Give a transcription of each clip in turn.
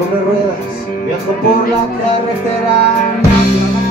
sobre ruedas, viajo por la carretera nacional.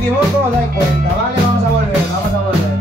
equivoco, dais cuenta, ¿vale? Vamos a volver, vamos a volver.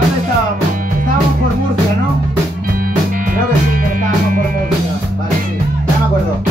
¿Dónde estábamos? Estábamos por Murcia, ¿no? Creo que sí, que estábamos por Murcia. Vale, sí, ya me acuerdo.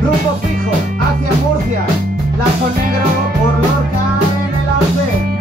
Rumbo fijo, hacia Murcia. Lazo negro por Lorca en el arte.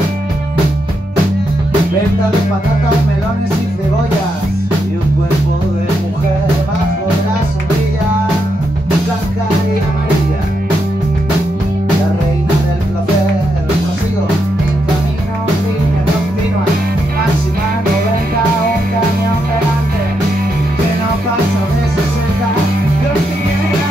Venta de patatas, melones y cebolla.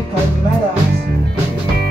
y palmeras,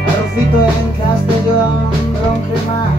arrocito en Castellón, ron cremas,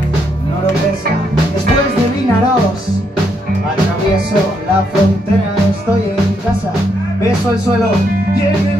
no lo pesa. Después de Vinaroz, atravieso la frontera, estoy en casa, beso el suelo, tiene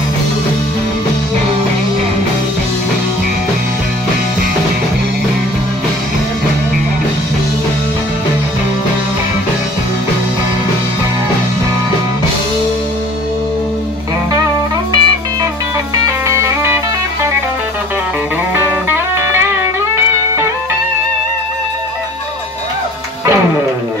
Thank uh you.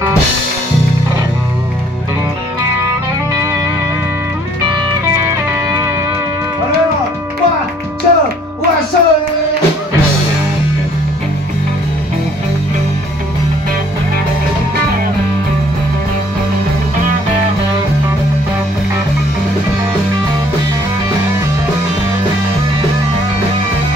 -huh.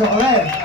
走嘞